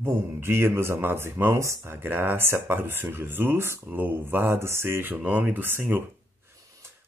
Bom dia, meus amados irmãos, a graça e a paz do Senhor Jesus, louvado seja o nome do Senhor.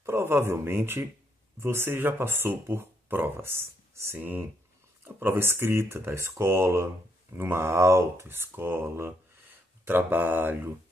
Provavelmente você já passou por provas, sim, a prova escrita da escola, numa alta escola, trabalho.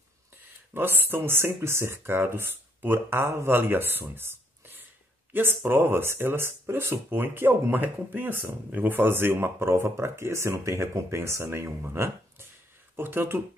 Nós estamos sempre cercados por avaliações. E as provas, elas pressupõem que alguma recompensa. Eu vou fazer uma prova para quê se não tem recompensa nenhuma, né? Portanto,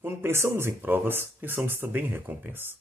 quando pensamos em provas, pensamos também em recompensa.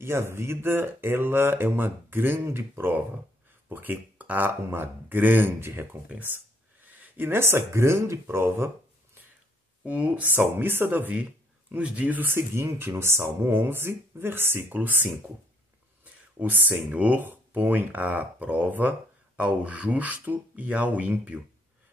E a vida, ela é uma grande prova, porque há uma grande recompensa. E nessa grande prova, o salmista Davi nos diz o seguinte no Salmo 11, versículo 5: O Senhor põe à prova ao justo e ao ímpio,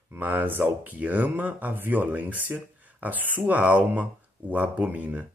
mas ao que ama a violência, a sua alma o abomina.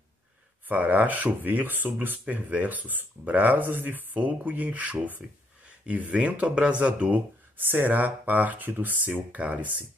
Fará chover sobre os perversos brasas de fogo e enxofre, e vento abrasador será parte do seu cálice.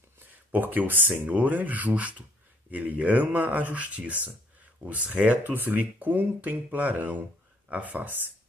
Porque o Senhor é justo, ele ama a justiça, os retos lhe contemplarão a face.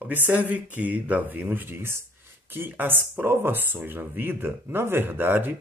Observe que Davi nos diz que as provações na vida, na verdade,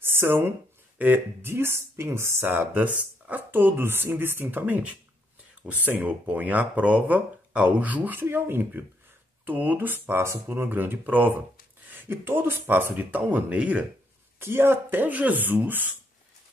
são é, dispensadas a todos indistintamente. O Senhor põe à prova ao justo e ao ímpio. Todos passam por uma grande prova. E todos passam de tal maneira que até Jesus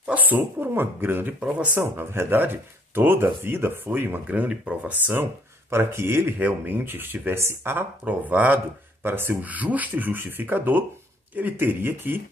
passou por uma grande provação. Na verdade, toda a vida foi uma grande provação para que ele realmente estivesse aprovado para ser o justo e justificador, ele teria que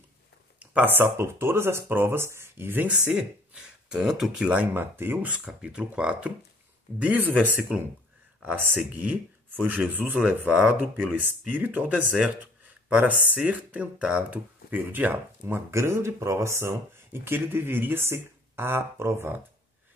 passar por todas as provas e vencer. Tanto que lá em Mateus, capítulo 4, diz o versículo 1: A seguir foi Jesus levado pelo Espírito ao deserto para ser tentado pelo diabo. Uma grande provação em que ele deveria ser aprovado.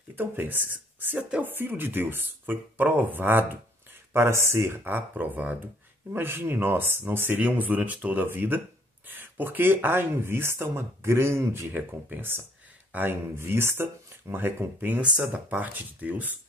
Então pense, se até o Filho de Deus foi provado para ser aprovado, imagine nós, não seríamos durante toda a vida? Porque há em vista uma grande recompensa. Há em vista uma recompensa da parte de Deus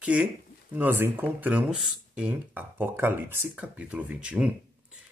que nós encontramos em Apocalipse capítulo 21,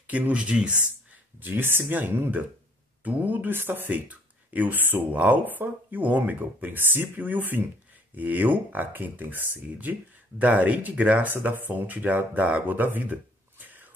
que nos diz: Disse-me ainda, tudo está feito. Eu sou o Alfa e o Ômega, o princípio e o fim. Eu, a quem tem sede, darei de graça da fonte da água da vida.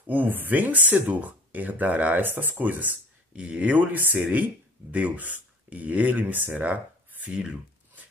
O vencedor herdará estas coisas, e eu lhe serei Deus, e ele me será filho.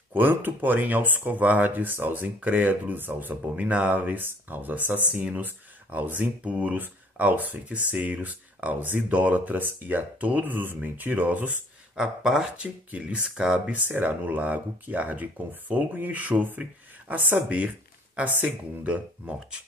Quanto, porém, aos covardes, aos incrédulos, aos abomináveis, aos assassinos, aos impuros, aos feiticeiros, aos idólatras e a todos os mentirosos, a parte que lhes cabe será no lago que arde com fogo e enxofre, a saber, a segunda morte.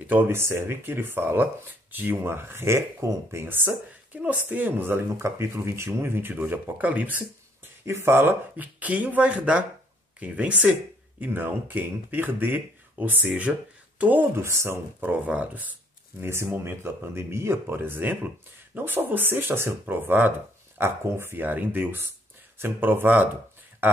Então, observe que ele fala de uma recompensa que nós temos ali no capítulo 21 e 22 de Apocalipse, e fala de quem vai herdar, quem vencer, e não quem perder, ou seja, todos são provados. Nesse momento da pandemia, por exemplo, não só você está sendo provado, a confiar em Deus, sendo provado a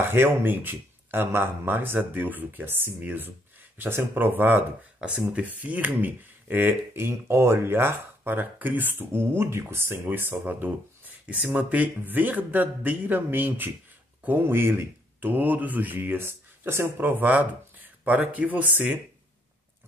realmente amar mais a Deus do que a si mesmo, está sendo provado a se manter firme é, em olhar para Cristo, o único Senhor e Salvador, e se manter verdadeiramente com Ele todos os dias, está sendo provado para que você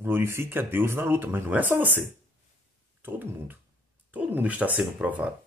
glorifique a Deus na luta. Mas não é só você, todo mundo. Todo mundo está sendo provado.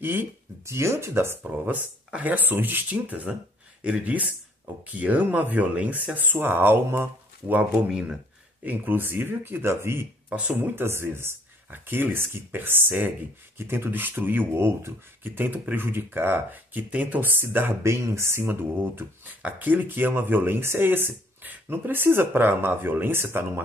E, diante das provas, há reações distintas. Né? Ele diz: o que ama a violência, sua alma o abomina. Inclusive o que Davi passou muitas vezes. Aqueles que perseguem, que tentam destruir o outro, que tentam prejudicar, que tentam se dar bem em cima do outro. Aquele que ama a violência é esse. Não precisa, para amar a violência, estar numa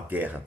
guerra.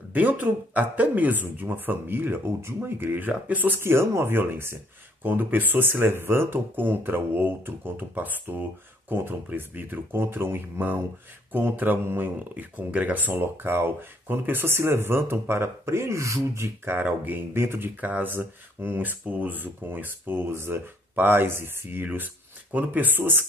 Dentro até mesmo de uma família ou de uma igreja, há pessoas que amam a violência quando pessoas se levantam contra o outro, contra um pastor, contra um presbítero, contra um irmão, contra uma congregação local, quando pessoas se levantam para prejudicar alguém dentro de casa, um esposo com esposa, pais e filhos, Quando pessoas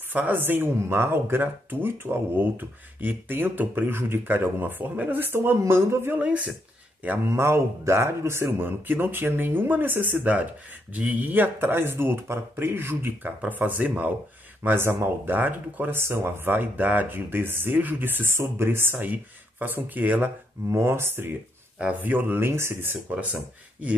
fazem o um mal gratuito ao outro e tentam prejudicar de alguma forma, elas estão amando a violência. É a maldade do ser humano que não tinha nenhuma necessidade de ir atrás do outro para prejudicar, para fazer mal, mas a maldade do coração, a vaidade, o desejo de se sobressair faz com que ela mostre a violência de seu coração. E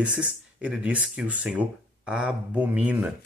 esses, ele diz que o Senhor abomina.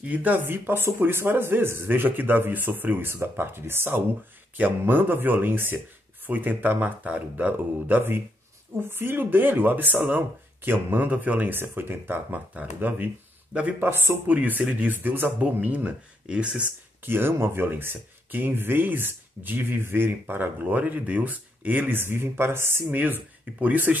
E Davi passou por isso várias vezes. Veja que Davi sofreu isso da parte de Saul, que amando a violência foi tentar matar o Davi. O filho dele, o Absalão, que amando a violência foi tentar matar o Davi. Davi passou por isso. Ele diz: Deus abomina esses que amam a violência, que em vez de viverem para a glória de Deus, eles vivem para si mesmos. E por isso eles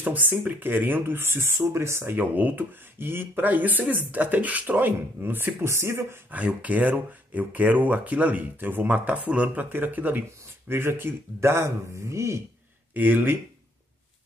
estão sempre querendo se sobressair ao outro e para isso eles até destroem, se possível, ah, eu quero, eu quero aquilo ali, então eu vou matar fulano para ter aquilo ali. Veja que Davi, ele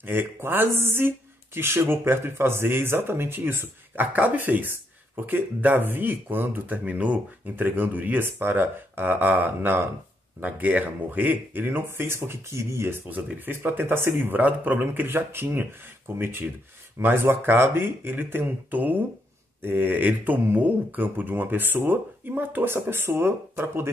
é, quase que chegou perto de fazer exatamente isso. Acabe fez. Porque Davi, quando terminou entregando Urias para a, a, na, na guerra morrer, ele não fez porque queria a esposa dele, fez para tentar se livrar do problema que ele já tinha cometido. Mas o Acabe, ele tentou, é, ele tomou o campo de uma pessoa e matou essa pessoa para poder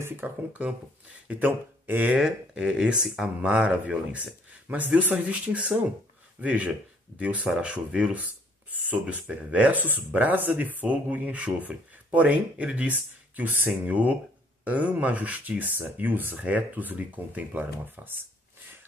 ficar com o campo. Então, é, é esse amar a violência. Mas Deus faz distinção. Veja, Deus fará chover sobre os perversos brasa de fogo e enxofre. Porém, ele diz que o Senhor ama a justiça e os retos lhe contemplarão a face.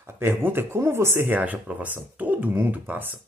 A pergunta é como você reage à provação? Todo mundo passa.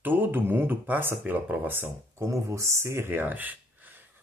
Todo mundo passa pela provação. Como você reage?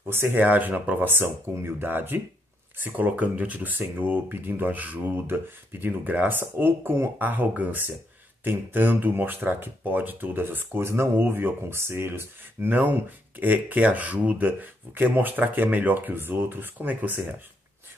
Você reage na provação com humildade, se colocando diante do Senhor, pedindo ajuda, pedindo graça, ou com arrogância, tentando mostrar que pode todas as coisas, não ouve conselhos, não é, quer ajuda, quer mostrar que é melhor que os outros. Como é que você reage?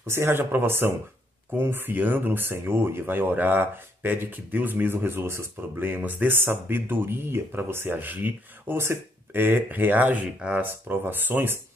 Você reage à provação confiando no Senhor e vai orar, pede que Deus mesmo resolva seus problemas, dê sabedoria para você agir, ou você é, reage às provações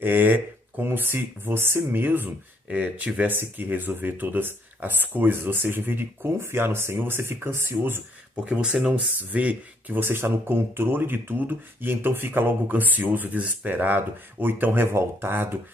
é, como se você mesmo é, tivesse que resolver todas as coisas, ou seja, em vez de confiar no Senhor, você fica ansioso, porque você não vê que você está no controle de tudo e então fica logo ansioso, desesperado, ou então revoltado.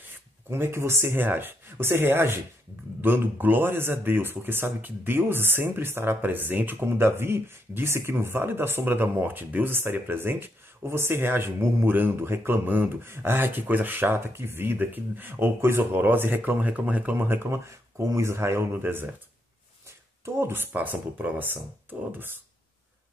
Como é que você reage? Você reage dando glórias a Deus, porque sabe que Deus sempre estará presente, como Davi disse que no vale da sombra da morte Deus estaria presente? Ou você reage murmurando, reclamando, ai que coisa chata, que vida, que ou coisa horrorosa e reclama, reclama, reclama, reclama, como Israel no deserto? Todos passam por provação, todos.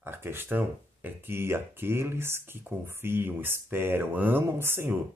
A questão é que aqueles que confiam, esperam, amam o Senhor,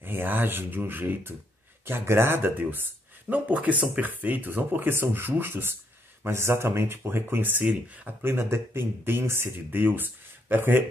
reagem de um jeito que agrada a Deus. Não porque são perfeitos, não porque são justos, mas exatamente por reconhecerem a plena dependência de Deus,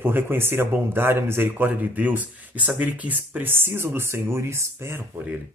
por reconhecer a bondade e a misericórdia de Deus e saberem que precisam do Senhor e esperam por Ele.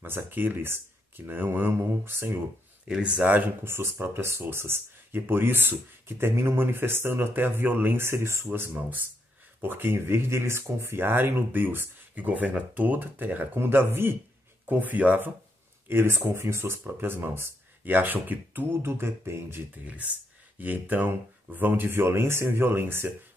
Mas aqueles que não amam o Senhor, eles agem com suas próprias forças. E é por isso que terminam manifestando até a violência de suas mãos. Porque em vez de eles confiarem no Deus que governa toda a terra, como Davi confiava, eles confiam em suas próprias mãos e acham que tudo depende deles. E então vão de violência em violência,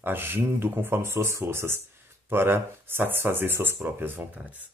agindo conforme suas forças para satisfazer suas próprias vontades.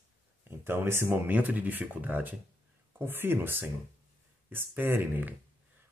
Então, nesse momento de dificuldade, confie no Senhor. Espere nele,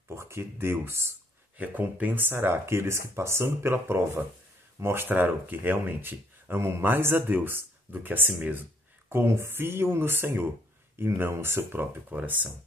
porque Deus recompensará aqueles que, passando pela prova, mostraram que realmente amam mais a Deus do que a si mesmo confiam no Senhor e não no seu próprio coração.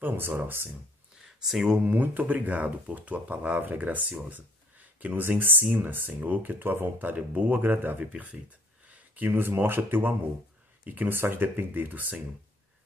Vamos orar ao Senhor. Senhor, muito obrigado por tua palavra graciosa, que nos ensina, Senhor, que a tua vontade é boa, agradável e perfeita, que nos mostra teu amor e que nos faz depender do Senhor.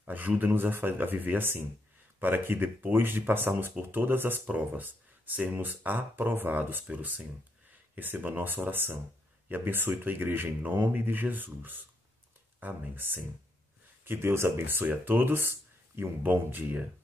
Ajuda-nos a, viver assim, para que depois de passarmos por todas as provas, sermos aprovados pelo Senhor. Receba nossa oração e abençoe tua igreja em nome de Jesus. Amém, Senhor. Que Deus abençoe a todos e um bom dia.